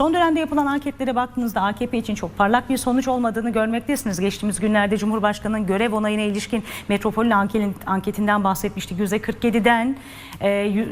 Son dönemde yapılan anketlere baktığınızda AKP için çok parlak bir sonuç olmadığını görmektesiniz. Geçtiğimiz günlerde Cumhurbaşkanı'nın görev onayına ilişkin Metropol'ün anketin- anketinden bahsetmiştik. %47'den e,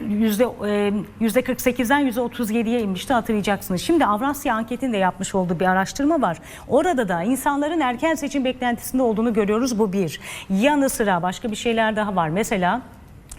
yüzde e, yüzde 48'den %37'ye inmişti hatırlayacaksınız. Şimdi Avrasya anketinde yapmış olduğu bir araştırma var. Orada da insanların erken seçim beklentisinde olduğunu görüyoruz. Bu bir. Yanı sıra başka bir şeyler daha var. Mesela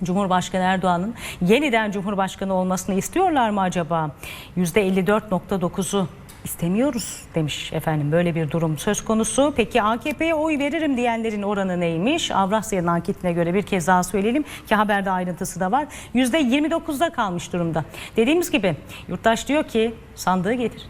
Cumhurbaşkanı Erdoğan'ın yeniden Cumhurbaşkanı olmasını istiyorlar mı acaba? %54.9'u istemiyoruz demiş efendim böyle bir durum söz konusu. Peki AKP'ye oy veririm diyenlerin oranı neymiş? Avrasya'nın anketine göre bir kez daha söyleyelim ki haberde ayrıntısı da var. %29'da kalmış durumda. Dediğimiz gibi yurttaş diyor ki sandığı getir.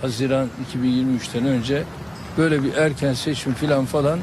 Haziran 2023'ten önce böyle bir erken seçim falan falan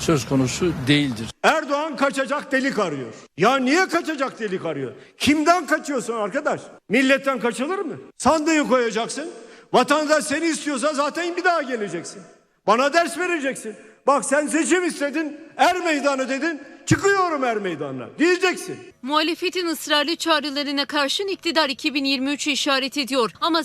söz konusu değildir. Erdoğan kaçacak delik arıyor. Ya niye kaçacak delik arıyor? Kimden kaçıyorsun arkadaş? Milletten kaçılır mı? Sandığı koyacaksın. Vatandaş seni istiyorsa zaten bir daha geleceksin. Bana ders vereceksin. Bak sen seçim istedin, er meydanı dedin, çıkıyorum er meydanına diyeceksin. Muhalefetin ısrarlı çağrılarına karşın iktidar 2023'ü işaret ediyor. Ama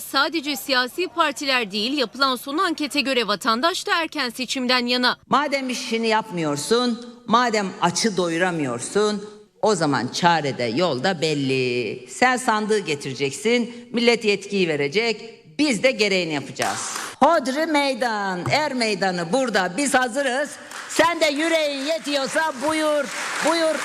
sadece siyasi partiler değil yapılan son ankete göre vatandaş da erken seçimden yana. Madem işini yapmıyorsun, madem açı doyuramıyorsun, o zaman çare de yolda belli. Sen sandığı getireceksin, millet yetkiyi verecek, biz de gereğini yapacağız. Hodri meydan, er meydanı burada biz hazırız. Sen de yüreğin yetiyorsa buyur, buyur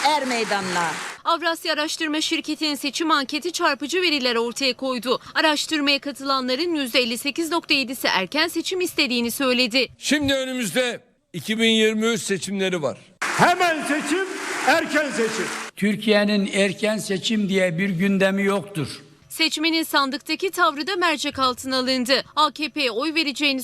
er meydanına. Avrasya Araştırma Şirketi'nin seçim anketi çarpıcı veriler ortaya koydu. Araştırmaya katılanların %58.7'si erken seçim istediğini söyledi. Şimdi önümüzde 2023 seçimleri var. Hemen seçim, erken seçim. Türkiye'nin erken seçim diye bir gündemi yoktur. Seçmenin sandıktaki tavrı da mercek altına alındı. AKP'ye oy vereceğini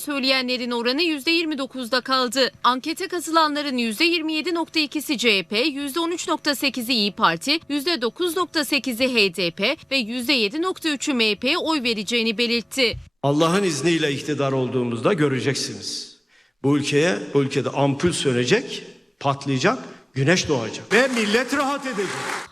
söyleyenlerin oranı %29'da kaldı. Ankete katılanların %27.2'si CHP, %13.8'i İyi Parti, %9.8'i HDP ve %7.3'ü MHP'ye oy vereceğini belirtti. Allah'ın izniyle iktidar olduğumuzda göreceksiniz. Bu ülkeye, bu ülkede ampul sönecek, patlayacak, güneş doğacak. Ve millet rahat edecek.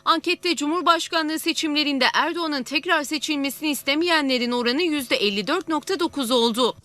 Ankette Cumhurbaşkanlığı seçimlerinde Erdoğan'ın tekrar seçilmesini istemeyenlerin oranı %54.9 oldu.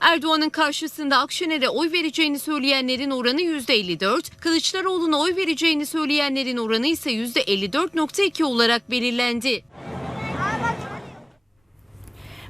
Erdoğan'ın karşısında Akşener'e oy vereceğini söyleyenlerin oranı %54, Kılıçdaroğlu'na oy vereceğini söyleyenlerin oranı ise %54.2 olarak belirlendi.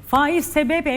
Faiz sebep